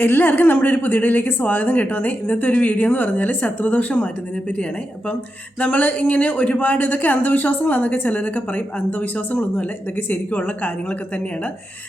എല്ലാവർക്കും നമ്മുടെ ഒരു പുതിയടയിലേക്ക് സ്വാഗതം കേട്ടോ. കേട്ടോന്നേ ഇന്നത്തെ ഒരു വീഡിയോ എന്ന് പറഞ്ഞാൽ ശത്രുദോഷം മാറ്റുന്നതിനെ പറ്റിയാണ്. അപ്പം നമ്മൾ ഇങ്ങനെ ഒരുപാട് ഇതൊക്കെ അന്ധവിശ്വാസങ്ങളാണെന്നൊക്കെ ചിലരൊക്കെ പറയും. അന്ധവിശ്വാസങ്ങളൊന്നുമല്ല ഇതൊക്കെ ശരിക്കുമുള്ള കാര്യങ്ങളൊക്കെ തന്നെയാണ്.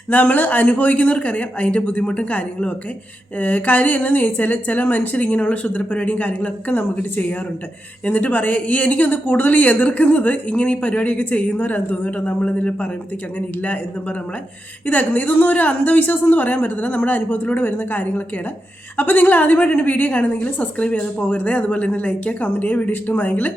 നമ്മൾ അനുഭവിക്കുന്നവർക്കറിയാം അതിന്റെ ബുദ്ധിമുട്ടും കാര്യങ്ങളും ഒക്കെ. ഏഹ് കാര്യം എന്നു ചോദിച്ചാൽ ചില മനുഷ്യർ ഇങ്ങനെയുള്ള ക്ഷുദ്രപരിപാടിയും കാര്യങ്ങളൊക്കെ നമുക്കിട്ട് ചെയ്യാറുണ്ട്. എന്നിട്ട് പറയാം ഈ എനിക്കൊന്ന് കൂടുതൽ എതിർക്കുന്നത് ഇങ്ങനെ ഈ പരിപാടിയൊക്കെ ചെയ്യുന്നവരാണ് നമ്മൾ ഇതിൽ പറയുമ്പോഴത്തേക്ക് അങ്ങനെ ഇല്ല എന്നും പറഞ്ഞ് നമ്മളെ ഇതാക്കുന്നത് ഇതൊന്നും ഒരു അന്ധവിശ്വാസം എന്ന് പറയാൻ പറ്റത്തില്ല. നമ്മുടെ അനുഭവത്തിലൂടെ വരുന്ന കാര്യങ്ങളൊക്കെയാണ്. അപ്പോൾ നിങ്ങൾ ആദ്യമായിട്ട് എന്റെ വീഡിയോ കാണുന്നെങ്കിൽ സബ്സ്ക്രൈബ് ചെയ്യാതെ പോകരുത്. അതുപോലെ തന്നെ ലൈക്ക് ചെയ്യുക കമന്റ് ചെയ്യുക വീഡിയോ ഇഷ്ടമായെങ്കിൽ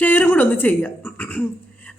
ഷെയറും കൂടെ ഒന്ന് ചെയ്യുക.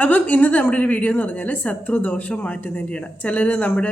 അപ്പം ഇന്നത്തെ നമ്മുടെ ഒരു വീഡിയോ എന്ന് പറഞ്ഞാൽ ശത്രുദോഷം മാറ്റുന്നതിന്റെയാണ് ചിലർ നമ്മുടെ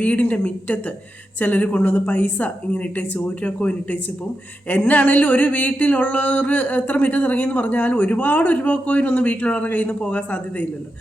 വീടിന്റെ മുറ്റത്ത് ചിലർ കൊണ്ടുവന്ന് പൈസ ഇങ്ങനെ ഇട്ടേച്ച് ഒരു കോയിൻ ഇട്ടേച്ച് പോവും എന്നാണേലും ഒരു വീട്ടിലുള്ളവർ എത്ര മുറ്റത്ത് ഇറങ്ങിയെന്ന് പറഞ്ഞാൽ ഒരുപാട് ഒരു രൂപ കോയിൻ വീട്ടിലുള്ളവരുടെ കയ്യിൽ നിന്ന് പോകാൻ സാധ്യതയില്ലല്ലോ.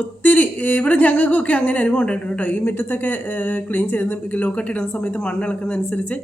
ഒത്തിരി ഇവിടെ ഞങ്ങൾക്കൊക്കെ അങ്ങനെ അനുഭവം ഉണ്ടായിട്ടുണ്ട് കേട്ടോ. ഈ മുറ്റത്തൊക്കെ ക്ലീൻ ചെയ്ത് ലോക്കറ്റ് ഇടുന്ന സമയത്ത് മണ്ണിളക്കുന്നതനുസരിച്ച്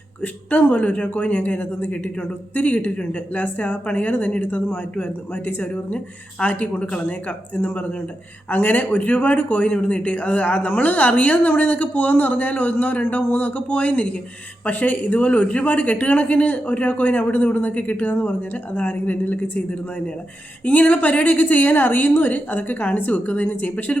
ഇഷ്ടം പോലെ ഒരു കോയിൻ ഞങ്ങൾക്ക് അതിനകത്തുനിന്ന് കിട്ടിയിട്ടുണ്ട്. ഒത്തിരി കിട്ടിയിട്ടുണ്ട്. ലാസ്റ്റ് ആ പണിക്കാർ തന്നെ എടുത്തത് മാറ്റുമായിരുന്നു. മാറ്റിച്ച് അവർ പറഞ്ഞ് ആറ്റി കൊണ്ട് കളഞ്ഞേക്കാം എന്നും പറഞ്ഞുകൊണ്ട്. അങ്ങനെ ഒരുപാട് കോയിൻ ഇവിടെ നിന്ന് കിട്ടി. അത് നമ്മൾ അറിയാതെ നമ്മുടെ നിന്നൊക്കെ പോകുമെന്ന് പറഞ്ഞാൽ ഒന്നോ രണ്ടോ മൂന്നോ ഒക്കെ പോയെന്നിരിക്കും. പക്ഷേ ഇതുപോലെ ഒരുപാട് കെട്ടുകണക്കിന് ഒരു കോയിൻ അവിടെ നിന്ന് ഇവിടെ നിന്നൊക്കെ കിട്ടുക എന്ന് പറഞ്ഞാൽ അത് ആരെങ്കിലും എന്നിലൊക്കെ ചെയ്തിരുന്നത് തന്നെയാണ്. ഇങ്ങനെയുള്ള പരിപാടിയൊക്കെ ചെയ്യാൻ അറിയുന്നവർ അതൊക്കെ കാണിച്ചു വെക്കുക തന്നെ ചെയ്യും. പക്ഷേ ഒരു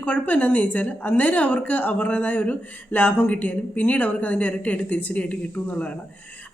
കുഴപ്പം എന്താണെന്ന് ചോദിച്ചാൽ അന്നേരം അവർക്ക് അവരുടേതായ ഒരു ലാഭം കിട്ടിയാലും പിന്നീട് അവർക്ക് അതിന്റെ ഇരട്ടിയായിട്ട് തിരിച്ചടിയായിട്ട് കിട്ടും എന്നുള്ളതാണ്.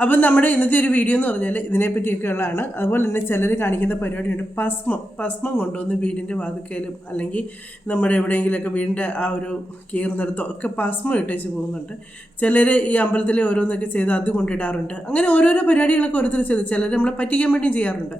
അപ്പം നമ്മുടെ ഇന്നത്തെ ഒരു വീഡിയോ എന്ന് പറഞ്ഞാൽ ഇതിനെപ്പറ്റിയൊക്കെ ഉള്ളതാണ് അതുപോലെ തന്നെ ചിലർ കാണിക്കുന്ന പരിപാടിയുണ്ട്. ഭസ്മം ഭസ്മം കൊണ്ടുവന്ന് വീടിന്റെ വാതുക്കയിലും അല്ലെങ്കിൽ നമ്മുടെ എവിടെയെങ്കിലുമൊക്കെ വീടിന്റെ ആ ഒരു കീറുന്നിടത്തോ ഒക്കെ ഭസ്മം ഇട്ടേച്ച് പോകുന്നുണ്ട്. ചിലർ ഈ അമ്പലത്തിൽ ഓരോന്നൊക്കെ ചെയ്ത് അത് കൊണ്ടിടാറുണ്ട്. അങ്ങനെ ഓരോരോ പരിപാടികളൊക്കെ ഓരോരുത്തർ ചെയ്ത് ചിലർ നമ്മളെ പറ്റിക്കാൻ വേണ്ടിയും ചെയ്യാറുണ്ട്.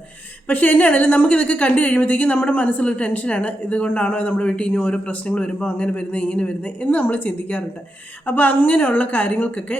പക്ഷേ എന്നാണെങ്കിലും നമുക്കിതൊക്കെ കണ്ടു കഴിയുമ്പോഴത്തേക്കും നമ്മുടെ മനസ്സിലൊരു ടെൻഷനാണ്. ഇതുകൊണ്ടാണോ നമ്മുടെ വീട്ടിൽ ഇനി ഓരോ പ്രശ്നങ്ങൾ വരുമ്പോൾ അങ്ങനെ വരുന്നത് ഇങ്ങനെ വരുന്നത് എന്ന് നമ്മൾ ചിന്തിക്കാറുണ്ട്. അപ്പോൾ അങ്ങനെയുള്ള കാര്യങ്ങൾക്കൊക്കെ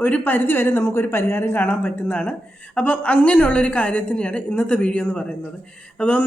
ഒരു പരിധി വരെ നമുക്കൊരു പരിഹാരം കാണാൻ പറ്റുന്നതാണ്. അപ്പം അങ്ങനെയുള്ളൊരു കാര്യത്തിനെയാണ് ഇന്നത്തെ വീഡിയോ എന്ന് പറയുന്നത്. അപ്പം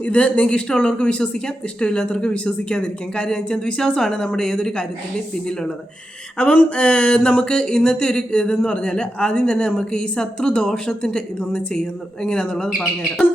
ഇത് നിങ്ങൾക്ക് ഇഷ്ടമുള്ളവർക്ക് വിശ്വസിക്കാം ഇഷ്ടമില്ലാത്തവർക്ക് വിശ്വസിക്കാതിരിക്കാം. കാര്യം എന്ന് വെച്ചാൽ വിശ്വാസമാണ് നമ്മുടെ ഏതൊരു കാര്യത്തിന്റെ പിന്നിലുള്ളത്. അപ്പം നമുക്ക് ഇന്നത്തെ ഒരു ഇതെന്ന് പറഞ്ഞാൽ ആദ്യം തന്നെ നമുക്ക് ഈ ശത്രുദോഷത്തിന്റെ ഇതൊന്ന് ചെയ്യുന്നു. എങ്ങനെയാണെന്നുള്ളത് പറഞ്ഞുതരാം. അപ്പം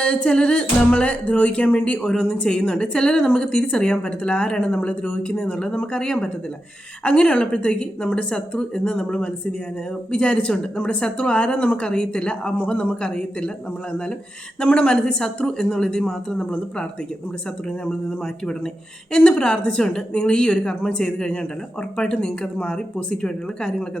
ചിലർ നമ്മളെ ദ്രോഹിക്കാൻ വേണ്ടി ഓരോന്നും ചെയ്യുന്നുണ്ട്. ചിലരെ നമുക്ക് തിരിച്ചറിയാൻ പറ്റത്തില്ല. ആരാണ് നമ്മളെ ദ്രോഹിക്കുന്നത് എന്നുള്ളത് നമുക്കറിയാൻ പറ്റത്തില്ല. അങ്ങനെയുള്ളപ്പോഴത്തേക്ക് നമ്മുടെ ശത്രു എന്ന് നമ്മൾ ഞാൻ വിചാരിച്ചുകൊണ്ട് നമ്മുടെ ശത്രു ആരാന്ന് നമുക്കറിയത്തില്ല ആ മുഖം നമുക്കറിയത്തില്ല. നമ്മൾ എന്നാലും നമ്മുടെ മനസ്സിൽ ശത്രു എന്നുള്ള എന്നുള്ളതിൽ മാത്രം നമ്മളൊന്ന് പ്രാർത്ഥിക്കും. നമ്മുടെ ശത്രുവിനെ നമ്മളിൽ നിന്ന് മാറ്റിവിടണേ എന്ന് പ്രാർത്ഥിച്ചുകൊണ്ട് നിങ്ങൾ ഈ ഒരു കർമ്മം ചെയ്ത് കഴിഞ്ഞാണ്ടല്ലോ ഉറപ്പായിട്ടും അത് മാറി പോസിറ്റീവായിട്ടുള്ള കാര്യങ്ങളൊക്കെ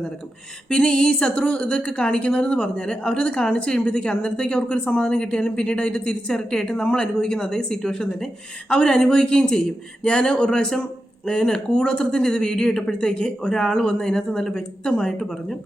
നടക്കും. പിന്നെ ഈ ശത്രു ഇതൊക്കെ കാണിക്കുന്നവരെന്ന് പറഞ്ഞാൽ അവരത് കാണിച്ചു കഴിയുമ്പോഴത്തേക്ക് അന്നേരത്തേക്ക് അവർക്കൊരു സമാധാനം കിട്ടിയാലും പിന്നീട് അതിന്റെ തിരിച്ചരട്ടിയായിട്ട് നമ്മൾ അനുഭവിക്കുന്ന അതേ സിറ്റുവേഷൻ തന്നെ അവരനുഭവിക്കുകയും ചെയ്യും. ഞാൻ ഒരു പ്രാവശ്യം പിന്നെ കൂടോത്രത്തിന്റെ ഇത് വീഡിയോ ഇട്ടപ്പോഴത്തേക്ക് ഒരാൾ വന്ന് അതിനകത്ത് നല്ല വ്യക്തമായിട്ട് പറഞ്ഞു.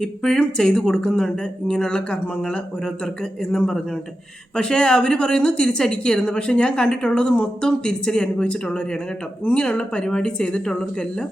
ഇപ്പോഴും ചെയ്തു കൊടുക്കുന്നുണ്ട് ഇങ്ങനെയുള്ള കർമ്മങ്ങൾ ഓരോരുത്തർക്ക് എന്നും പറഞ്ഞുകൊണ്ട്. പക്ഷേ അവർ പറയുന്നു തിരിച്ചടിക്കുകയായിരുന്നു പക്ഷേ ഞാൻ കണ്ടിട്ടുള്ളത് മൊത്തം തിരിച്ചടി അനുഭവിച്ചിട്ടുള്ളവരെയാണ് കേട്ടോ. ഇങ്ങനെയുള്ള പരിപാടി ചെയ്തിട്ടുള്ളവർക്കെല്ലാം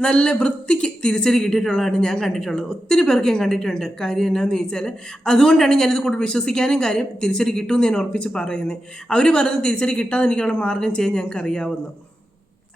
നല്ല വൃത്തിക്ക് തിരിച്ചടി കിട്ടിയിട്ടുള്ളതാണ് ഞാൻ കണ്ടിട്ടുള്ളത്. ഒത്തിരി പേർക്ക് ഞാൻ കണ്ടിട്ടുണ്ട്. കാര്യം എന്നാന്ന് ചോദിച്ചാൽ അതുകൊണ്ടാണ് ഞാനിത് കൂടുതൽ വിശ്വസിക്കാനും കാര്യം തിരിച്ചടി കിട്ടുമെന്ന് ഞാൻ ഉറപ്പിച്ച് പറയുന്നത്. അവർ പറയുന്നത് തിരിച്ചടി കിട്ടാതെ എനിക്കുള്ള മാർഗം ചെയ്യാൻ ഞങ്ങൾക്ക് അറിയാവുന്നു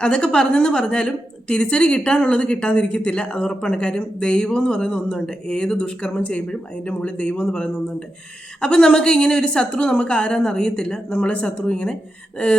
അതൊക്കെ പറഞ്ഞെന്ന് പറഞ്ഞാലും തിരിച്ചടി കിട്ടാനുള്ളത് കിട്ടാതിരിക്കത്തില്ല. അത് ഉറപ്പാണ്. കാര്യം ദൈവം എന്ന് പറയുന്ന ഒന്നുണ്ട്. ഏത് ദുഷ്കർമ്മം ചെയ്യുമ്പോഴും അതിന്റെ മുകളിൽ ദൈവം എന്ന് പറയുന്ന ഒന്നുണ്ട്. അപ്പം നമുക്ക് ഇങ്ങനെ ഒരു ശത്രു നമുക്ക് ആരാന്ന് അറിയത്തില്ല. നമ്മളെ ശത്രു ഇങ്ങനെ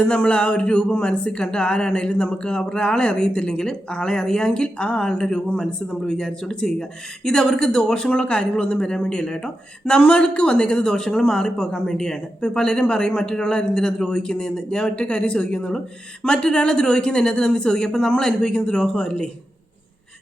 നമ്മൾ ആ ഒരു രൂപം മനസ്സിൽ കണ്ട് ആരാണേലും നമുക്ക് അവരുടെ ആളെ അറിയത്തില്ലെങ്കിൽ ആളെ അറിയാമെങ്കിൽ ആ ആളുടെ രൂപം മനസ്സിൽ നമ്മൾ വിചാരിച്ചുകൊണ്ട് ചെയ്യുക. ഇത് അവർക്ക് ദോഷങ്ങളോ കാര്യങ്ങളോ ഒന്നും വരാൻ വേണ്ടിയല്ല കേട്ടോ. നമ്മൾക്ക് വന്നിരിക്കുന്ന ദോഷങ്ങൾ മാറിപ്പോകാൻ വേണ്ടിയാണ്. ഇപ്പം പലരും പറയും മറ്റൊരാളെ എന്തിനാ ദ്രോഹിക്കുന്നതെന്ന്. ഞാൻ ഒറ്റ കാര്യം ചോദിക്കുന്നുള്ളൂ. മറ്റൊരാളെ ദ്രോഹിക്കുന്ന എന്നതിനെന്ന് ചോദിക്കുക അപ്പം നമ്മൾ അനുഭവിക്കുന്ന ദ്രോഹമല്ലേ?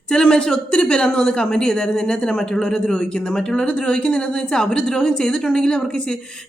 ചില മനുഷ്യർ ഒത്തിരി പേര് അന്ന് വന്ന് കമന്റ് ചെയ്തായിരുന്നു എന്നത്തിനാണ് മറ്റുള്ളവരെ ദ്രോഹിക്കുന്നത് മറ്റുള്ളവരെ ദ്രോഹിക്കുന്നതെന്ന് വെച്ചാൽ അവർ ദ്രോഹം ചെയ്തിട്ടുണ്ടെങ്കിൽ അവർക്ക്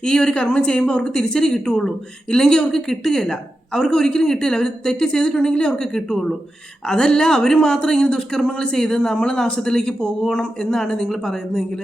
ഈ ഒരു കർമ്മം ചെയ്യുമ്പോൾ അവർക്ക് തിരിച്ചടി കിട്ടുകയുള്ളൂ. ഇല്ലെങ്കിൽ അവർക്ക് കിട്ടുകയില്ല. അവർക്ക് ഒരിക്കലും കിട്ടില്ല അവർ തെറ്റ് ചെയ്തിട്ടുണ്ടെങ്കിൽ അവർക്ക് കിട്ടുകയുള്ളൂ. അതല്ല അവർ മാത്രം ഇങ്ങനെ ദുഷ്കർമ്മങ്ങൾ ചെയ്ത് നമ്മൾ നാശത്തിലേക്ക് പോകണം എന്നാണ് നിങ്ങൾ പറയുന്നതെങ്കിൽ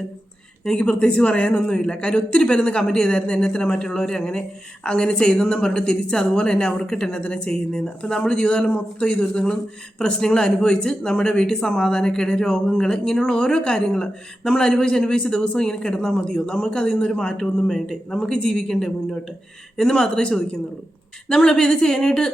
എനിക്ക് പ്രത്യേകിച്ച് പറയാനൊന്നുമില്ല. കാര്യം ഒത്തിരി പേരൊന്ന് കമന്റ് ചെയ്തായിരുന്നു എന്നത്തിനെ മറ്റുള്ളവർ അങ്ങനെ അങ്ങനെ ചെയ്തെന്നും പറഞ്ഞിട്ട് തിരിച്ച് അതുപോലെ തന്നെ അവർക്കിട്ട് തന്നെ ചെയ്യുന്നതെന്ന് അപ്പോൾ നമ്മൾ ജീവിതകാലം മൊത്തം ഈ ദുരിതങ്ങളും പ്രശ്നങ്ങളും അനുഭവിച്ച് നമ്മുടെ വീട്ടിൽ സമാധാനക്കേട് രോഗങ്ങൾ ഇങ്ങനെയുള്ള ഓരോ കാര്യങ്ങൾ നമ്മൾ അനുഭവിച്ച് അനുഭവിച്ച് ദിവസം ഇങ്ങനെ കിടന്നാൽ മതിയോ? നമുക്ക് അതിൽ നിന്നൊരു മാറ്റമൊന്നും വേണ്ടേ? നമുക്ക് ജീവിക്കണ്ടേ മുന്നോട്ട്? എന്ന് മാത്രമേ ചോദിക്കുന്നുള്ളൂ. നമ്മളിപ്പോൾ ഇത് ചെയ്യാനായിട്ട്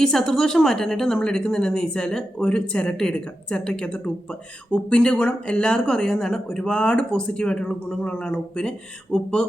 ഈ ശത്രുദോഷം മാറ്റാനായിട്ട് നമ്മൾ എടുക്കുന്നതെന്ന് വെച്ചാൽ ഒരു ചിരട്ട എടുക്കാം ചിരട്ടയ്ക്കകത്തോട്ട് ഉപ്പ്. ഉപ്പിന്റെ ഗുണം എല്ലാവർക്കും അറിയാവുന്നതാണ്. ഒരുപാട് പോസിറ്റീവായിട്ടുള്ള ഗുണങ്ങളുള്ളതാണ് ഉപ്പിന്. ഉപ്പ്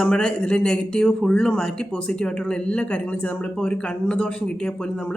നമ്മുടെ ഇതിൽ നെഗറ്റീവ് ഫുള്ള് മാറ്റി പോസിറ്റീവായിട്ടുള്ള എല്ലാ കാര്യങ്ങളും ചെയ്ത് നമ്മളിപ്പോൾ ഒരു കണ്ണ് ദോഷം കിട്ടിയാൽ പോലും നമ്മൾ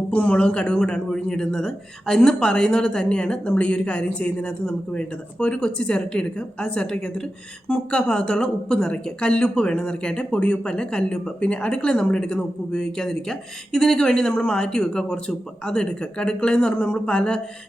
ഉപ്പും മുളകും കടുവും കൂടാണ് ഒഴിഞ്ഞിടുന്നത്. എന്ന് പറയുന്ന പോലെ തന്നെയാണ് നമ്മൾ ഈ ഒരു കാര്യം ചെയ്യുന്നതിനകത്ത് നമുക്ക് വേണ്ടത്. അപ്പോൾ ഒരു കൊച്ചു ചിരട്ട എടുക്കാം ആ ചിരട്ടയ്ക്കകത്തൊരു മുക്കാ ഭാഗത്തുള്ള ഉപ്പ് നിറയ്ക്കുക. കല്ലുപ്പ് വേണം നിറയ്ക്കാട്ടെ പൊടിയുപ്പല്ല കല്ലുപ്പ്. പിന്നെ അടുക്കളയിൽ നമ്മൾ എടുക്കുന്ന ഉപ്പ് ഉപയോഗിക്കാതിരിക്കുക. ഇതിനൊക്കെ വേണ്ടി നമ്മൾ മാറ്റി വെക്കുക കുറച്ച് ഉപ്പ് അതെടുക്കുക. കടുക്കളയെന്ന് എന്ന് പറയുമ്പോൾ നമ്മൾ പല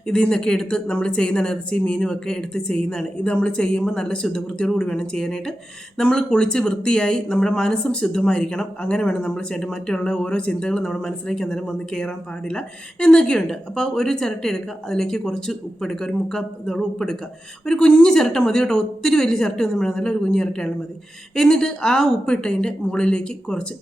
ഇതിൽ നിന്നൊക്കെ എടുത്ത് നമ്മൾ ചെയ്യുന്നതാണ് ഇറച്ചി മീനും ഒക്കെ എടുത്ത് ചെയ്യുന്നതാണ്. ഇത് നമ്മൾ ചെയ്യുമ്പോൾ നല്ല ശുദ്ധവൃത്തിയോട് കൂടി വേണം ചെയ്യാനായിട്ട്. നമ്മൾ കുളിച്ച് വൃത്തിയായി നമ്മുടെ മനസ്സും ശുദ്ധമായിരിക്കണം. അങ്ങനെ വേണം നമ്മൾ ചെയ്യേണ്ടത് മറ്റുള്ള ഓരോ ചിന്തകളും നമ്മുടെ മനസ്സിലേക്ക് അന്നേരം വന്ന് കയറാൻ പാടില്ല എന്നൊക്കെയുണ്ട്. അപ്പോൾ ഒരു ചിരട്ട എടുക്കുക അതിലേക്ക് കുറച്ച് ഉപ്പെടുക്കുക ഒരു മുക്കാൽ ഇതോളം ഉപ്പെടുക്കുക ഒരു കുഞ്ഞ് ചിരട്ട മതി കേട്ടോ. ഒത്തിരി വലിയ ചിരട്ടയൊന്നും വേണമെന്നില്ല ഒരു കുഞ്ഞ് ചിരട്ടയാണ് മതി. എന്നിട്ട് ആ ഉപ്പിട്ടതിന്റെ മുകളിലേക്ക് കുറച്ച്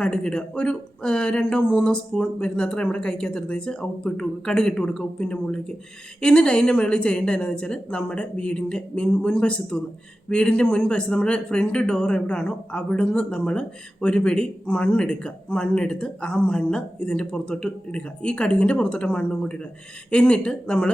കടുകിടുക ഒരു രണ്ടോ മൂന്നോ സ്പൂൺ വരുന്നത്ര നമ്മുടെ കൈക്കകത്തെടുത്ത് വെച്ച് ഉപ്പിട്ട് കടുകിട്ട് കൊടുക്കുക ഉപ്പിന്റെ മുകളിലേക്ക്. എന്നിട്ട് അതിന്റെ മുകളിൽ ചെയ്യേണ്ടത് എന്താണെന്ന് വെച്ചാൽ നമ്മുടെ വീടിന്റെ മിൻ മുൻവശത്തു നിന്ന് വീടിന്റെ മുൻവശത്ത് നമ്മുടെ ഫ്രണ്ട് ഡോർ എവിടെയാണോ അവിടുന്ന് നമ്മൾ ഒരു പിടി മണ്ണെടുക്കുക. മണ്ണെടുത്ത് ആ മണ്ണ് ഇതിന്റെ പുറത്തോട്ട് ഇടുക. ഈ കടുകിന്റെ പുറത്തോട്ട് മണ്ണും കൂടി ഇടുക. എന്നിട്ട് നമ്മൾ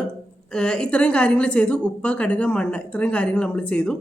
ഇത്രയും കാര്യങ്ങൾ ചെയ്തു. ഉപ്പ് കടുക മണ്ണ് ഇത്രയും കാര്യങ്ങൾ നമ്മൾ ചെയ്തു.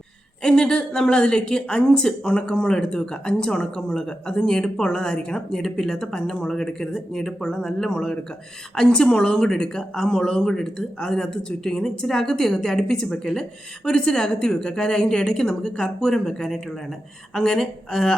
എന്നിട്ട് നമ്മൾ അതിലേക്ക് അഞ്ച് ഉണക്കമുളക് എടുത്ത് വെക്കുക. അഞ്ച് ഉണക്കമുളക്. അത് ഞെടുപ്പുള്ളതായിരിക്കണം. ഞെടുപ്പില്ലാത്ത പന്ന മുളക് എടുക്കരുത്. ഞെടുപ്പുള്ള നല്ല മുളക് എടുക്കുക. അഞ്ച് മുളകും കൂടി എടുക്കുക. ആ മുളകും കൂടി എടുത്ത് അതിനകത്ത് ചുറ്റും ഇങ്ങനെ ഇച്ചിരി അകത്തി അകത്തി അടുപ്പിച്ച് വെക്കൽ. ഒരു ഇച്ചിരി അകത്തി വെക്കുക. കാരണം അതിന്റെ ഇടയ്ക്ക് നമുക്ക് കർപ്പൂരം വെക്കാനായിട്ടുള്ളതാണ്. അങ്ങനെ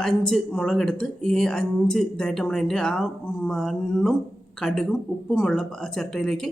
അഞ്ച് മുളകെടുത്ത് ഈ അഞ്ച് ഇതായിട്ട് നമ്മളതിന്റെ ആ മണ്ണും കടുകും ഉപ്പുമുള്ള ചിരട്ടയിലേക്ക്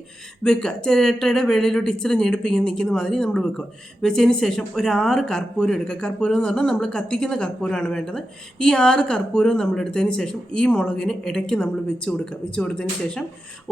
വെക്കുക. ചിരട്ടയുടെ വെളിയിലോട്ട് ഇച്ചിരി ഞെടുപ്പ് ഇങ്ങനെ നിൽക്കുന്ന മാതിരി നമ്മൾ വെക്കുക. വെച്ചതിന് ശേഷം ഒരു ആറ് കർപ്പൂരം എടുക്കുക. കർപ്പൂരം എന്ന് പറഞ്ഞാൽ നമ്മൾ കത്തിക്കുന്ന കർപ്പൂരമാണ് വേണ്ടത്. ഈ ആറ് കർപ്പൂരം നമ്മൾ എടുത്തതിന് ശേഷം ഈ മുളകിന് ഇടയ്ക്ക് നമ്മൾ വെച്ച് കൊടുക്കുക. വെച്ച് കൊടുത്തതിന് ശേഷം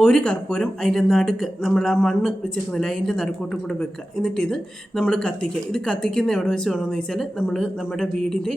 ഒരു കർപ്പൂരം അതിന്റെ നടുക്ക് നമ്മൾ ആ മണ്ണ് വെച്ചേക്കുന്നില്ല അതിന്റെ നടുക്കോട്ടും കൂടെ വെക്കുക. എന്നിട്ട് ഇത് നമ്മൾ കത്തിക്കുക. ഇത് കത്തിക്കുന്ന എവിടെ വെച്ച് വേണമെന്ന് വെച്ചാൽ നമ്മൾ നമ്മുടെ വീടിന്റെ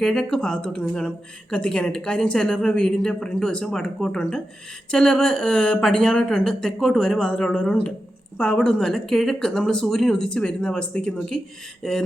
കിഴക്ക് ഭാഗത്തോട്ട് നിന്ന് വേണം കത്തിക്കാനായിട്ട്. കാര്യം ചിലരുടെ വീടിന്റെ ഫ്രണ്ട് വശം വടക്കോട്ടുണ്ട്. പടിഞ്ഞാറോട്ടുണ്ട് തെക്കോട്ട് വരെ വാതിലുള്ളവരുണ്ട്. അപ്പോൾ അവിടെ ഒന്നുമല്ല കിഴക്ക് നമ്മൾ സൂര്യൻ ഉദിച്ച് വരുന്ന അവസ്ഥയ്ക്ക് നോക്കി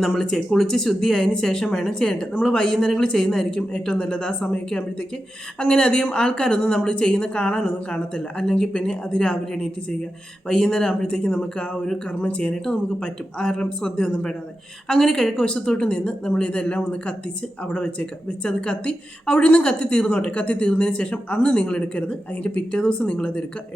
നമ്മൾ കുളിച്ച് ശുദ്ധിയായതിന് ശേഷം വേണം ചെയ്യേണ്ടത്. നമ്മൾ വൈകുന്നേരങ്ങൾ ചെയ്യുന്നതായിരിക്കും ഏറ്റവും നല്ലത് ആ സമയമൊക്കെ ആകുമ്പോഴത്തേക്ക് അങ്ങനെ അധികം ആൾക്കാരൊന്നും നമ്മൾ ചെയ്യുന്ന കാണാനൊന്നും കാണത്തില്ല. അല്ലെങ്കിൽ പിന്നെ അത് രാവിലെ എണീറ്റ് ചെയ്യുക. വൈകുന്നേരം ആകുമ്പോഴത്തേക്ക് നമുക്ക് ആ ഒരു കർമ്മം ചെയ്യാനായിട്ട് നമുക്ക് പറ്റും. ആരുടെ ശ്രദ്ധയൊന്നും പെടാതെ. അങ്ങനെ കിഴക്ക് വശത്തോട്ട് നിന്ന് നമ്മൾ ഇതെല്ലാം ഒന്ന് കത്തിച്ച് അവിടെ വെച്ചേക്കാം വെച്ച് അത് കത്തി അവിടെ നിന്നും കത്തി തീർന്നോട്ടെ. കത്തി തീർന്നതിന് ശേഷം അന്ന് നിങ്ങൾ എടുക്കരുത് അതിന്റെ പിറ്റേ ദിവസം നിങ്ങളത് എടുക്കുക.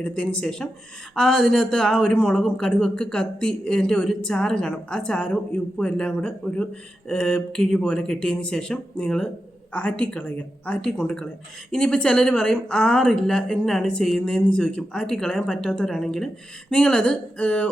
എടുത്തതിന് ശേഷം ആ അതിനകത്ത് ആ ഒരു മുളകും കടുകൊക്കെ കത്തി എന്റെ ഒരു ചാറ് കാണും. ആ ചാറും ഉപ്പും എല്ലാം കൂടെ ഒരു കിഴി പോലെ കെട്ടിയതിന് ശേഷം നിങ്ങൾ ആറ്റിക്കളയുക ആറ്റിക്കൊണ്ട് കളയുക ഇനിയിപ്പോൾ ചിലർ പറയും ആറില്ല എന്നാണ് ചെയ്യുന്നതെന്ന് ചോദിക്കും. ആറ്റിക്കളയാൻ പറ്റാത്തവരാണെങ്കിൽ നിങ്ങളത്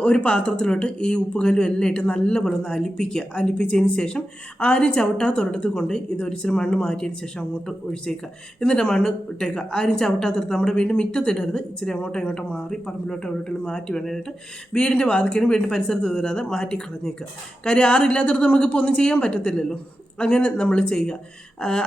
ഒരു പാത്രത്തിലോട്ട് ഈ ഉപ്പുകല്ലും എല്ലാം ഇട്ട് നല്ലപോലെ ഒന്ന് അലിപ്പിക്കുക. അലിപ്പിച്ചതിന് ശേഷം ആരും ചവിട്ടാത്തൊരിടത്ത് കൊണ്ട് ഇത് ഒരിച്ചിരി മണ്ണ് മാറ്റിയതിന് ശേഷം അങ്ങോട്ട് ഒഴിച്ചേക്കുക. എന്നിട്ട് മണ്ണ് ഇട്ടേക്കുക. ആരും ചവിട്ടാത്തടത്ത് നമ്മുടെ വീടിന്റെ മുറ്റത്തിടരുത്. ഇച്ചിരി അങ്ങോട്ടും ഇങ്ങോട്ടും മാറി പറമ്പിലോട്ടോ എവിടോട്ടും മാറ്റി വേണ്ടിയിട്ട് വീടിന്റെ വാതിക്കലും വീടിന്റെ പരിസരത്ത് വരാതെ മാറ്റി കളഞ്ഞേക്കുക കാര്യം ആറില്ലാത്തടത്ത് നമുക്കിപ്പോൾ ഒന്നും ചെയ്യാൻ പറ്റത്തില്ലല്ലോ. അങ്ങനെ നമ്മൾ ചെയ്യുക.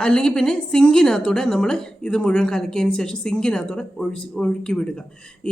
അല്ലെങ്കിൽ പിന്നെ സിങ്കിനകത്തൂടെ നമ്മൾ ഇത് മുഴുവൻ കലക്കിയതിന് ശേഷം സിങ്കിനകത്തൂടെ ഒഴിച്ച് ഒഴുക്കി വിടുക.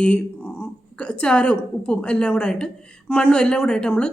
ഈ ചാരവും ഉപ്പും എല്ലാം കൂടെ ആയിട്ട് മണ്ണും എല്ലാം കൂടെ ആയിട്ട് നമ്മൾ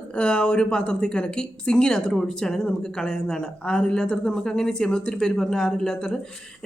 ഒരു പാത്രത്തിൽ കലക്കി സിങ്കിനകത്തോടെ ഒഴിച്ചാണെങ്കിൽ നമുക്ക് കളയാവുന്നതാണ്. ആറില്ലാത്തടത്ത് നമുക്ക് അങ്ങനെ ചെയ്യാം ഒത്തിരി പേര് പറഞ്ഞു ആറില്ലാത്തത്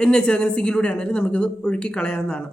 എന്നെ വെച്ചാൽ അങ്ങനെ സിങ്കിലൂടെ ആണെങ്കിലും നമുക്കിത് ഒഴുക്കി കളയാവുന്നതാണ്.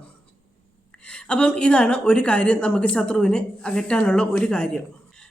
അപ്പം ഇതാണ് ഒരു കാര്യം നമുക്ക് ശത്രുവിനെ അകറ്റാനുള്ള ഒരു കാര്യം.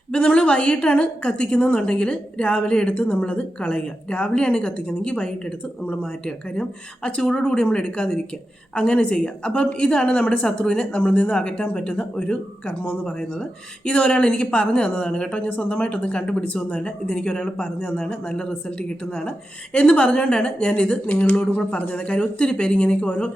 ഇപ്പം നമ്മൾ വൈകിട്ടാണ് കത്തിക്കുന്നതെന്നുണ്ടെങ്കിൽ രാവിലെ എടുത്ത് നമ്മളത് കളയുക. രാവിലെയാണ് കത്തിക്കുന്നതെങ്കിൽ വൈകിട്ടെടുത്ത് നമ്മൾ മാറ്റുക. കാര്യം ആ ചൂടോടുകൂടി നമ്മൾ എടുക്കാതിരിക്കുക. അങ്ങനെ ചെയ്യുക. അപ്പം ഇതാണ് നമ്മുടെ ശത്രുവിനെ നമ്മളിൽ നിന്ന് അകറ്റാൻ പറ്റുന്ന ഒരു കർമ്മം എന്ന് പറയുന്നത്. ഇത് ഒരാൾ എനിക്ക് പറഞ്ഞു തന്നതാണ് കേട്ടോ. ഞാൻ സ്വന്തമായിട്ടൊന്നും കണ്ടുപിടിച്ചതൊന്നുമല്ല ഇതെനിക്ക് ഒരാൾ പറഞ്ഞു തന്നാണ് നല്ല റിസൾട്ട് കിട്ടുന്നതാണ് എന്ന് പറഞ്ഞുകൊണ്ടാണ് ഞാനിത് നിങ്ങളോടും കൂടെ പറഞ്ഞത്. കാര്യം ഒത്തിരി പേര് ഇങ്ങനെയൊക്കെ ഓരോ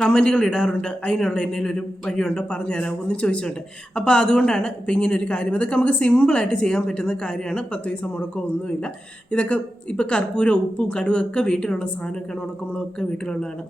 കമന്റുകൾ ഇടാറുണ്ട്. അതിനുള്ള എന്നതിൽ ഒരു വഴിയുണ്ടോ? പറഞ്ഞു തരാമോ എന്ന് ചോദിച്ചുകൊണ്ട്. അപ്പോൾ അതുകൊണ്ടാണ് ഇപ്പം ഇങ്ങനെ ഒരു കാര്യം. ഇതൊക്കെ നമുക്ക് സിമ്പിളായിട്ട് ചെയ്യാൻ പറ്റുന്ന കാര്യമാണ്. പത്ത് പൈസ മുടക്കോ ഒന്നുമില്ല. ഇതൊക്കെ ഇപ്പോൾ കർപ്പൂരം ഉപ്പും കടുവൊക്കെ വീട്ടിലുള്ള സാധനമൊക്കെയാണ്. ഉണക്കമുളകൊക്കെ വീട്ടിലുള്ളതാണ്.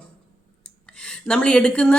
നമ്മൾ എടുക്കുന്ന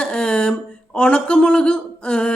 ഉണക്കമുളക്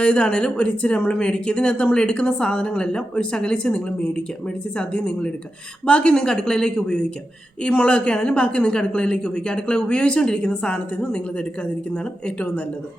ഇതാണേലും ഒരിച്ചിരി നമ്മൾ മേടിക്കുക. ഇതിനകത്ത് നമ്മൾ എടുക്കുന്ന സാധനങ്ങളെല്ലാം ഒരു ശകലിച്ച് നിങ്ങൾ മേടിക്കുക. മേടിച്ച് ചതിയും നിങ്ങൾ എടുക്കുക. ബാക്കി നിങ്ങൾക്ക് അടുക്കളയിലേക്ക് ഉപയോഗിക്കാം. ഈ മുളകൊക്കെ ആണെങ്കിലും ബാക്കി നിങ്ങൾക്ക് അടുക്കളയിലേക്ക് ഉപയോഗിക്കാം. അടുക്കള ഉപയോഗിച്ചുകൊണ്ടിരിക്കുന്ന സാധനത്തിൽ നിന്ന് നിങ്ങളിത് എടുക്കാതിരിക്കുന്നതാണ് ഏറ്റവും നല്ലത്.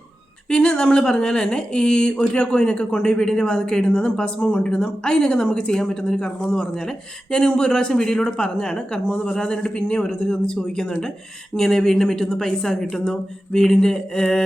പിന്നെ നമ്മൾ പറഞ്ഞ പോലെ തന്നെ ഈ ഒരു രൂപ കോയിനൊക്കെ കൊണ്ടുപോയി വീടിന്റെ വാതൊക്കെ ഇടുന്നതും ഭസ്മം കൊണ്ടിടുന്നതും അതിനൊക്കെ നമുക്ക് ചെയ്യാൻ പറ്റുന്ന ഒരു കർമ്മം എന്ന് പറഞ്ഞാൽ ഞാൻ മുമ്പ് ഒരു പ്രാവശ്യം വീഡിയോയിലൂടെ പറഞ്ഞാണ് കർമ്മം എന്ന് പറഞ്ഞാൽ അതിനോട് പിന്നെ ഓരോരുത്തർ ഒന്ന് ചോദിക്കുന്നുണ്ട്. ഇങ്ങനെ വീടിന്റെ മുറ്റുന്ന പൈസ കിട്ടുന്നു വീടിന്റെ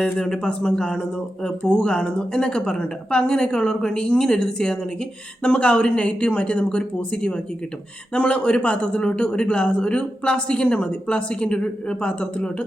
ഇതുകൊണ്ട് ഭസ്മം കാണുന്നു പൂ കാണുന്നു എന്നൊക്കെ പറഞ്ഞിട്ട്. അപ്പോൾ അങ്ങനെയൊക്കെ ഉള്ളവർക്ക് വേണ്ടി ഇങ്ങനെ ഒരു ഇത് ചെയ്യാന്നുണ്ടെങ്കിൽ നമുക്ക് ആ ഒരു നെഗറ്റീവ് മാറ്റി നമുക്കൊരു പോസിറ്റീവ് ആക്കി കിട്ടും. നമ്മൾ ഒരു പാത്രത്തിലോട്ട് ഒരു ഗ്ലാസ് ഒരു പ്ലാസ്റ്റിക്കിന്റെ മതി. പ്ലാസ്റ്റിക്കിന്റെ ഒരു പാത്രത്തിലോട്ട്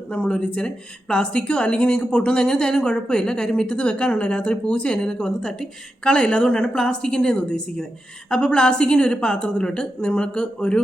ഇച്ചിരി പ്ലാസ്റ്റിക്കോ അല്ലെങ്കിൽ നിങ്ങൾക്ക് പൊട്ടുന്ന എങ്ങനത്തെ ആയാലും കുഴപ്പമില്ല. കാര്യം മുറ്റത്ത് വെക്കാനുള്ള രാത്രി പൂച്ച എന്നതിലൊക്കെ വന്ന് തട്ടി കളയില്ല അതുകൊണ്ടാണ് പ്ലാസ്റ്റിക്കിന്റെ എന്ന് ഉദ്ദേശിക്കുന്നത്. അപ്പോൾ പ്ലാസ്റ്റിക്കിന്റെ ഒരു പാത്രത്തിലോട്ട് നമ്മൾക്ക് ഒരു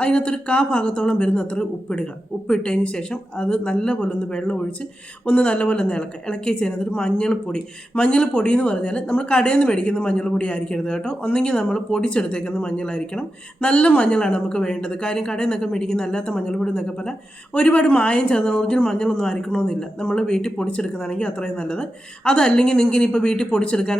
അതിനകത്തൊരു കാ ഭാഗത്തോളം വരുന്ന അത്ര ഉപ്പിടുക. ഉപ്പിട്ടതിന് ശേഷം അത് നല്ലപോലെ ഒന്ന് വെള്ളം ഒഴിച്ച് ഒന്ന് നല്ലപോലെ ഒന്ന് ഇളക്കുക. ഇളക്കി ചെയ്യുന്നത് ഒരു മഞ്ഞൾപ്പൊടി. മഞ്ഞൾപ്പൊടി എന്ന് പറഞ്ഞാൽ നമ്മൾ കടയിൽ നിന്ന് മേടിക്കുന്ന മഞ്ഞൾപ്പൊടി ആയിരിക്കരുത് കേട്ടോ. ഒന്നെങ്കിൽ നമ്മൾ പൊടിച്ചെടുത്തേക്കുന്ന മഞ്ഞളായിരിക്കണം. നല്ല മഞ്ഞളാണ് നമുക്ക് വേണ്ടത്. കാര്യം കടയിൽ നിന്നൊക്കെ മേടിക്കുന്ന അല്ലാത്ത മഞ്ഞൾപ്പൊടി എന്നൊക്കെ പറഞ്ഞാൽ ഒരുപാട് മായം ചേർന്ന ഒറിജിനൽ മഞ്ഞളൊന്നും ആയിരിക്കണമെന്നില്ല നമ്മൾ വീട്ടിൽ പൊടിച്ചെടുക്കുന്നതാണെങ്കിൽ അത്രയും നല്ലത്. അതല്ലെങ്കിൽ നിങ്ങൾക്ക് ഇനിയിപ്പോൾ വീട്ടിൽ പൊടിച്ചെടുക്കാൻ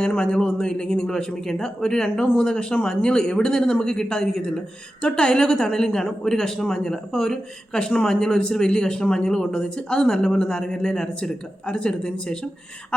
അങ്ങനെ മഞ്ഞളോ ഒന്നും ഇല്ലെങ്കിൽ നിങ്ങൾ വിഷമിക്കേണ്ട. ഒരു രണ്ടോ മൂന്നോ കഷ്ണം മഞ്ഞൾ എവിടെ നിന്നും നമുക്ക് കിട്ടാതിരിക്കത്തില്ല. തൊട്ട് അയലൊക്കെ തണലും കാണും ഒരു കഷ്ണം മഞ്ഞൾ അപ്പോൾ ഒരു കഷ്ണം മഞ്ഞൾ ഒരിച്ചിരി വലിയ കഷ്ണം മഞ്ഞൾ കൊണ്ടുവന്നിച്ച് അത് നല്ലപോലെ നാരങ്ങല്ലയിൽ അരച്ചെടുക്കുക. അരച്ചെടുത്തതിന് ശേഷം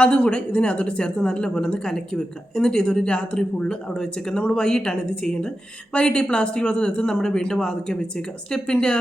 അതും കൂടെ ഇതിനകത്തോട്ട് ചേർത്ത് നല്ലപോലെ ഒന്ന് കലക്കി വെക്കുക. എന്നിട്ട് ഇതൊരു രാത്രി ഫുള്ള് അവിടെ വെച്ചേക്കുക. നമ്മൾ വൈകിട്ടാണ് ഇത് ചെയ്യേണ്ടത്. വൈകിട്ട് ഈ പ്ലാസ്റ്റിക് പാത്രത്തിൽ നമ്മുടെ വീണ്ടും വാതിക്കാൻ വെച്ചേക്കുക. സ്റ്റെപ്പിന്റെ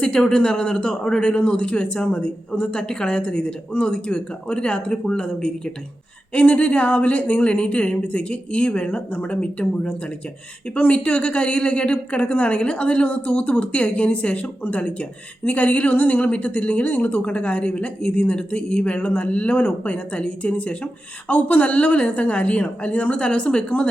സിറ്റ് ഔട്ടിൽ നിന്ന് ഇറങ്ങുന്നിടത്തോ അവിടെ എവിടെയെങ്കിലും ഒന്ന് ഒതുക്കി വെച്ചാൽ മതി. ഒന്ന് തട്ടിക്കളയാത്ത രീതിയിൽ ഒന്ന് ഒതുക്കി വെക്കുക. ഒരു രാത്രി ഫുൾ അതവിടെ ഇരിക്കട്ടെ. എന്നിട്ട് രാവിലെ നിങ്ങൾ എണീറ്റ് കഴിയുമ്പോഴത്തേക്ക് ഈ വെള്ളം നമ്മുടെ മിറ്റം മുഴുവൻ തളിക്കുക. ഇപ്പം മിറ്റമൊക്കെ കരിയിലൊക്കെ ആയിട്ട് കിടക്കുന്നതാണെങ്കിൽ അതെല്ലാം ഒന്ന് തൂത്ത് വൃത്തിയാക്കിയതിന് ശേഷം ഒന്ന് തളിക്കുക. ഇനി കരിയിലൊന്നും നിങ്ങൾ മിറ്റത്തില്ലെങ്കിൽ നിങ്ങൾ തൂക്കേണ്ട കാര്യമില്ല. ഇതിൽ നിന്നെടുത്ത് ഈ വെള്ളം നല്ലപോലെ ഉപ്പ് അതിനകത്ത് അലിയിച്ചതിന് ശേഷം ആ ഉപ്പ് നല്ലപോലെ അതിനകത്ത് അങ്ങ് അലിയണം. അല്ലെങ്കിൽ നമ്മൾ തലേദിവസം വെക്കുമ്പോൾ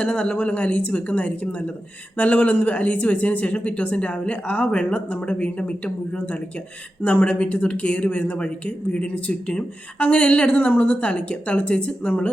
തന്നെ നല്ലപോലെ അങ്ങ് അലിയിച്ച് വെക്കുന്നതായിരിക്കും നല്ലത്. നല്ലപോലെ ഒന്ന് അലിയിച്ച് വെച്ചതിന് ശേഷം പിറ്റേ ദിവസം രാവിലെ ആ വെള്ളം നമ്മുടെ വീടിന്റെ മിറ്റം മുഴുവൻ തളിക്കുക. നമ്മുടെ മുറ്റത്തോട്ട് കയറി വരുന്ന വഴിക്ക് വീടിന് ചുറ്റിനും അങ്ങനെ എല്ലായിടത്തും നമ്മളൊന്ന് തളിക്കുക. തളിച്ചേച്ച് നമ്മൾ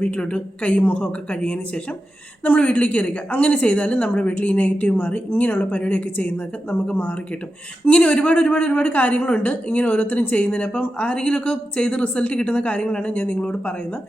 വീട്ടിലോട്ട് കൈ മുഖമൊക്കെ കഴിയതിന് ശേഷം നമ്മൾ വീട്ടിലേക്ക് ഇറക്കുക അങ്ങനെ ചെയ്താൽ നമ്മുടെ വീട്ടിൽ ഈ നെഗറ്റീവ് മാറി ഇങ്ങനെയുള്ള പരിപാടിയൊക്കെ ചെയ്യുന്നതൊക്കെ നമുക്ക് മാറി കിട്ടും. ഇങ്ങനെ ഒരുപാട് ഒരുപാട് ഒരുപാട് കാര്യങ്ങളുണ്ട് ഇങ്ങനെ ഓരോരുത്തരും ചെയ്യുന്നതിന്. അപ്പം ആരെങ്കിലുമൊക്കെ ചെയ്ത് റിസൾട്ട് കിട്ടുന്ന കാര്യങ്ങളാണ് ഞാൻ നിങ്ങളോട് പറയുന്നത്.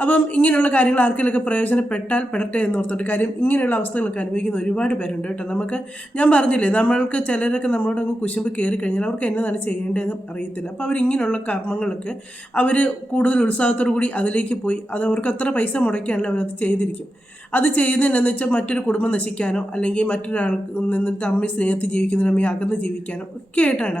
അപ്പം ഇങ്ങനെയുള്ള കാര്യങ്ങൾ ആർക്കെങ്കിലുമൊക്കെ പ്രയോജനപ്പെട്ടാൽ പെടട്ടെ എന്ന് ഓർത്തിട്ട് കാര്യം ഇങ്ങനെയുള്ള അവസ്ഥകളൊക്കെ അനുഭവിക്കുന്ന ഒരുപാട് പേരുണ്ട് കേട്ടോ. നമുക്ക് ഞാൻ പറഞ്ഞില്ലേ നമ്മൾക്ക് ചിലരൊക്കെ നമ്മളോട് അങ്ങ് കുശുമ്പ് കയറി കഴിഞ്ഞാൽ അവർക്ക് എന്നതാണ് ചെയ്യേണ്ടതെന്ന് അറിയത്തില്ല. അപ്പോൾ അവർ ഇങ്ങനെയുള്ള കർമ്മങ്ങളൊക്കെ അവർ കൂടുതൽ ഉത്സാഹത്തോടു കൂടി അതിലേക്ക് പോയി അത് അവർക്ക് അത്ര പൈസ മുടക്കിയാണല്ലോ അവരത് ചെയ്തിരിക്കും. അത് ചെയ്യുന്നതിനെന്ന് വെച്ചാൽ മറ്റൊരു കുടുംബം നശിക്കാനോ അല്ലെങ്കിൽ മറ്റൊരാൾക്ക് നിന്ന് തമ്മിൽ സ്നേഹത്തിൽ ജീവിക്കുന്നതിന് തമ്മിൽ അകന്ന് ജീവിക്കാനോ ഒക്കെ ആയിട്ടാണ്.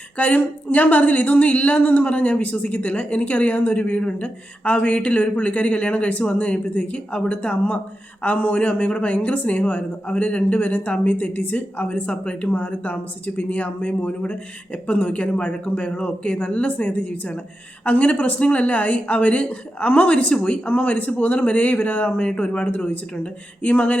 കാര്യം ഞാൻ പറഞ്ഞില്ല ഇതൊന്നും ഇല്ല എന്നൊന്നും പറഞ്ഞാൽ ഞാൻ വിശ്വസിക്കത്തില്ല. എനിക്കറിയാവുന്ന ഒരു വീടുണ്ട്. ആ വീട്ടിൽ ഒരു പുള്ളിക്കാരി കല്യാണം കഴിച്ച് വന്നു കഴിയുമ്പോഴത്തേക്ക് അവിടുത്തെ അമ്മ ആ മോനും അമ്മയും കൂടെ ഭയങ്കര സ്നേഹമായിരുന്നു. അവർ രണ്ടുപേരും തമ്മി തെറ്റിച്ച് അവർ സെപ്പറേറ്റ് മാറി താമസിച്ച്. പിന്നെ ഈ അമ്മയും മോനും കൂടെ എപ്പം നോക്കിയാലും വഴക്കും ബഹളവും ഒക്കെ നല്ല സ്നേഹത്തിൽ ജീവിച്ചാണ് അങ്ങനെ പ്രശ്നങ്ങളെല്ലാം ആയി. അവർ അമ്മ മരിച്ചു. പോയി അമ്മ മരിച്ചു പോകുന്നിടം വരെ ഇവർ അമ്മയായിട്ട് ഒരുപാട് ദ്രോഹിച്ചിട്ടുണ്ട്. ഈ മകൻ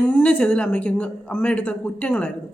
എന്നെ ചെയ്തതിൽ അമ്മയ്ക്ക് അങ്ങ് അമ്മയെടുത്ത കുറ്റങ്ങളായിരുന്നു.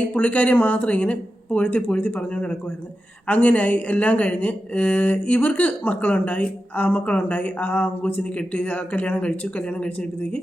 ഈ പുള്ളിക്കാരിയെ മാത്രം ഇങ്ങനെ പൊഴുത്തി പൊഴുത്തി പറഞ്ഞുകൊണ്ട് കിടക്കുമായിരുന്നു അങ്ങനെയായി എല്ലാം കഴിഞ്ഞ് ഇവർക്ക് മക്കളുണ്ടായി. ആ മക്കളുണ്ടായി. ആ കൊച്ചിനെ കെട്ടി കല്യാണം കഴിച്ചു. കല്യാണം കഴിച്ചപ്പോഴത്തേക്ക്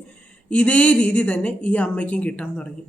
ഇതേ രീതി തന്നെ ഈ അമ്മയ്ക്കും കിട്ടാൻ തുടങ്ങി.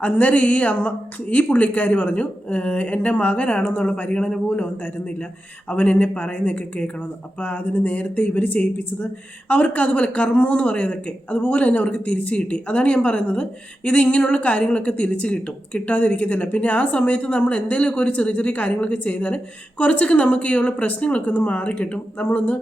അന്നേരം ഈ അമ്മ ഈ പുള്ളിക്കാരി പറഞ്ഞു "ഏഹ്, എന്റെ മകനാണെന്നുള്ള പരിഗണന പോലും അവൻ തരുന്നില്ല. അവൻ എന്നെ പറയുന്നതൊക്കെ കേൾക്കണമെന്ന്. അപ്പോൾ അതിന് നേരത്തെ ഇവർ ചെയ്യിപ്പിച്ചത് അവർക്ക് അതുപോലെ കർമ്മം എന്ന് പറയുന്നതൊക്കെ അതുപോലെ തന്നെ അവർക്ക് തിരിച്ചു കിട്ടി. അതാണ് ഞാൻ പറയുന്നത്. ഇത് ഇങ്ങനെയുള്ള കാര്യങ്ങളൊക്കെ തിരിച്ചു കിട്ടും. കിട്ടാതിരിക്കത്തില്ല. പിന്നെ ആ സമയത്ത് നമ്മൾ എന്തെങ്കിലുമൊക്കെ ഒരു ചെറിയ ചെറിയ കാര്യങ്ങളൊക്കെ ചെയ്താൽ കുറച്ചൊക്കെ നമുക്ക് ഈ ഉള്ള പ്രശ്നങ്ങളൊക്കെ ഒന്ന് മാറിക്കിട്ടും നമ്മളൊന്ന്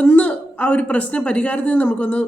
ഒന്ന് ആ ഒരു പ്രശ്ന പരിഹാരത്തിൽ നിന്ന് നമുക്കൊന്ന്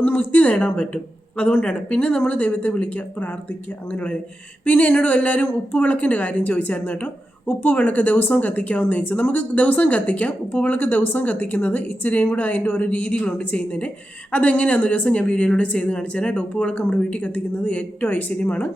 ഒന്ന് മുക്തി നേടാൻ പറ്റും. അതുകൊണ്ടാണ്. പിന്നെ നമ്മൾ ദൈവത്തെ വിളിക്കുക പ്രാർത്ഥിക്കുക അങ്ങനെയുള്ള പിന്നെ എന്നോട് എല്ലാവരും ഉപ്പുവിളക്കിന്റെ കാര്യം ചോദിച്ചായിരുന്നു കേട്ടോ. ഉപ്പുവിളക്ക് ദിവസവും കത്തിക്കാമെന്ന് ചോദിച്ചു. നമുക്ക് ദിവസം കത്തിക്കാം. ഉപ്പുവിളക്ക് ദിവസം കത്തിക്കുന്നത് ഇച്ചിരിയും കൂടെ അതിന്റെ ഓരോ രീതികളുണ്ട് ചെയ്യുന്നതിന്റെ അതെങ്ങനെയാണെന്നൊരു ദിവസം ഞാൻ വീഡിയോയിലൂടെ ചെയ്ത് കാണിച്ചു തരാം കേട്ടോ. ഉപ്പുവിളക്ക് നമ്മുടെ വീട്ടിൽ കത്തിക്കുന്നത് ഏറ്റവും ഐശ്വര്യമാണ്.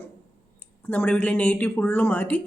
നമ്മുടെ വീട്ടിലെ നെഗറ്റീവ് ഫുള്ള് മാറ്റി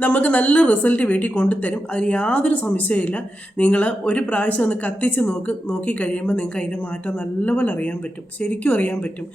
നമുക്ക് നല്ല റിസൾട്ട് വീട്ടിൽ കൊണ്ടുതരും. അതിൽ യാതൊരു സംശയമില്ല നിങ്ങൾ ഒരു പ്രാവശ്യം ഒന്ന് കത്തിച്ച് നോക്ക് നോക്കി കഴിയുമ്പോൾ നിങ്ങൾക്ക് അതിന്റെ മാറ്റം നല്ലപോലെ അറിയാൻ പറ്റും. ശരിക്കും അറിയാൻ പറ്റും.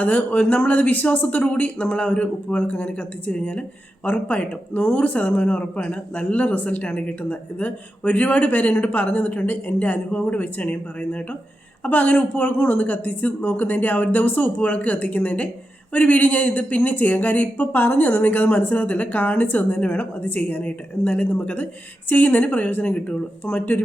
അത് നമ്മളത് വിശ്വാസത്തോടു കൂടി നമ്മൾ ആ ഒരു ഉപ്പുവിളക്ക് അങ്ങനെ കത്തിച്ച് കഴിഞ്ഞാൽ ഉറപ്പായിട്ടും നൂറ് ശതമാനം ഉറപ്പാണ് നല്ല റിസൾട്ടാണ് കിട്ടുന്നത്. ഇത് ഒരുപാട് പേര് എന്നോട് പറഞ്ഞു തന്നിട്ടുണ്ട്. എന്റെ അനുഭവം കൂടി വെച്ചാണ് ഞാൻ പറയുന്നത് കേട്ടോ. അപ്പോൾ അങ്ങനെ ഉപ്പുവിളക്കും കൂടെ ഒന്ന് കത്തിച്ച് നോക്കുന്നതിന്റെ ആ ഒരു ദിവസം ഉപ്പുവിളക്ക് കത്തിക്കുന്നതിന്റെ ഒരു വീഡിയോ ഞാൻ ഇത് പിന്നെ ചെയ്യാം. കാര്യം ഇപ്പോൾ പറഞ്ഞു തന്നെ നിങ്ങൾക്കത് മനസ്സിലാകത്തില്ല. കാണിച്ചു തന്നെ വേണം അത് ചെയ്യാനായിട്ട്. എന്നാലേ നമുക്കത് ചെയ്യുന്നതിന് പ്രയോജനം കിട്ടുകയുള്ളൂ. അപ്പോൾ മറ്റൊരു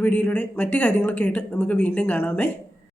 വീഡിയോയിലൂടെ മറ്റു കാര്യങ്ങളൊക്കെ ആയിട്ട് നമുക്ക് വീണ്ടും കാണാമേ.